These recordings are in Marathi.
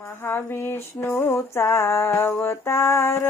महाविष्णूचा अवतार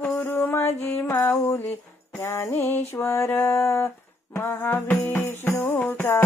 गुरु माझी माऊली ज्ञानेश्वर महाविष्णूचा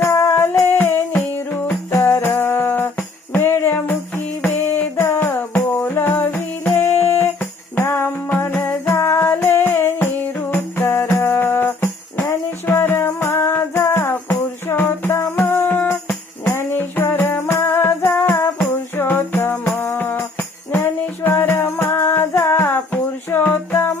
पुरुषोत्तम।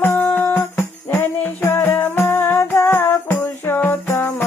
ज्ञानेश्वर माझा पुरुषोत्तम।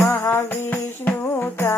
महाविष्णूचा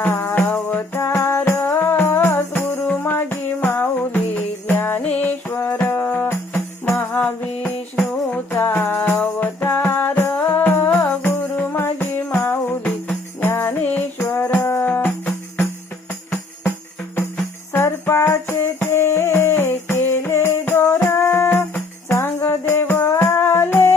अवतार। गुरु माझी माऊली ज्ञानेश्वर। महाविष्णूचा अवतार। गुरु माझी माऊली ज्ञानेश्वर। सर्पाचे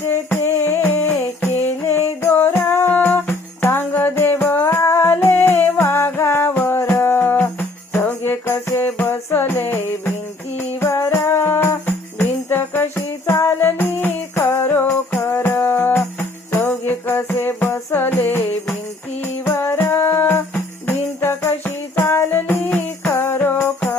Magic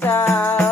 downtown.